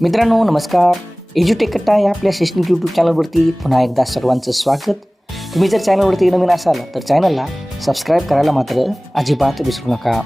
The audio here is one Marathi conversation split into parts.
मित्रांनो नमस्कार. एज्युटेकटा या आपल्या शैक्षणिक यूट्यूब चॅनलवरती पुन्हा एकदा सर्वांचं स्वागत. तुम्ही जर चॅनलवरती नवीन असाल तर चॅनलला सबस्क्राईब करायला मात्र अजिबात विसरू नका.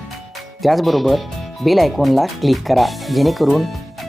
त्याचबरोबर बेल आयकॉनला क्लिक करा जेणेकरून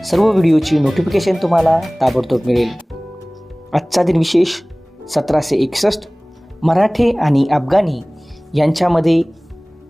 सर्व व्हिडिओची नोटिफिकेशन तुम्हाला ताबडतोब मिळेल. आजचा दिन विशेष सतराशे एकसष्ट. मराठे आणि अफगाणी यांच्यामध्ये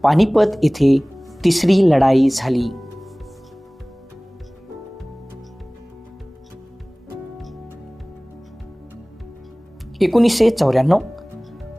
पानिपत येथे तिसरी लढाई झाली. एकोणीसशे चौऱ्याण्णव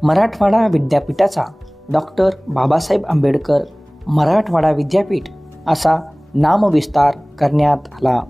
मराठवाडा विद्यापीठाचा डॉक्टर बाबासाहेब आंबेडकर मराठवाडा विद्यापीठ असा नामविस्तार करण्यात आला.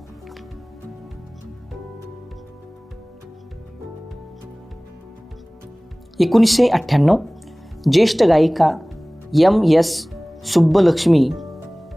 एकोणीसशे अठ्ठ्याण्णव ज्येष्ठ गायिका एम एस सुब्बलक्ष्मी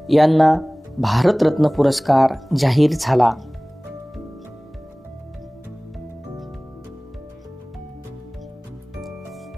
यांना भारतरत्न पुरस्कार जाहीर झाला.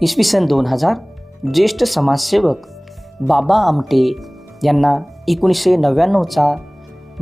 इसवी सन दोन हजार ज्येष्ठ समाजसेवक बाबा आमटे यांना एकोणीसशे नव्याण्णवचा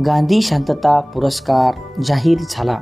गांधी शांतता पुरस्कार जाहीर झाला.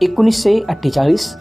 एकोणीसशे अठ्ठेचाळीस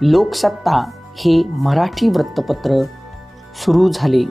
लोकसत्ता हे मराठी वृत्तपत्र सुरू झाले.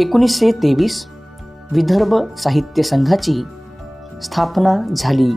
एकोणीसशे तेवीस विदर्भ साहित्य संघाची स्थापना झाली.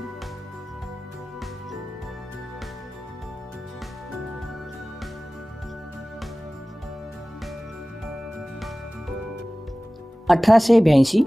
अठराशे ब्याऐंशी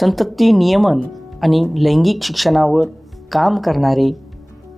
संतती नियमन आणि लैंगिक शिक्षणावर काम करणारे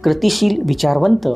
कृतिशील विचारवंत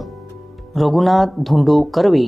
रघुनाथ धोंडो कर्वे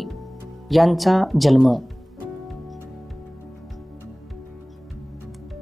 यांचा जन्म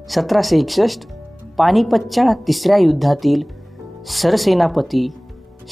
सतराशे एकसष्ट पानिपतच्या तिसऱ्या युद्धातील सरसेनापती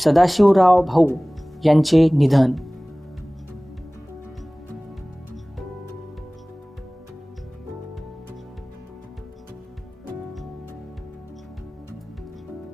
सदाशिवराव भाऊ यांचे निधन.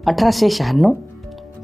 अठराशे शहाण्णव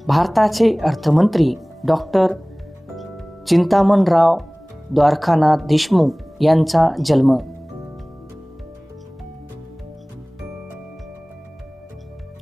भारताचे अर्थमंत्री डॉक्टर चिंतामणराव द्वारकानाथ देशमुख यांचा जन्म.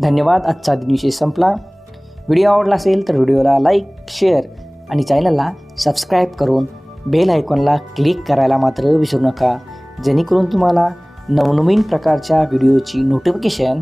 धन्यवाद आजचा दिनविषय संपला. व्हिडिओ आवडला असेल तर व्हिडिओला लाईक शेअर आणि चॅनलला सबस्क्राईब करून बेल आयकॉनला क्लिक करायला मात्र विसरू नका. जेणेकरून तुम्हाला नवनवीन प्रकारच्या व्हिडिओची नोटिफिकेशन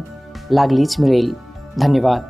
लागलीच मिळेल. धन्यवाद.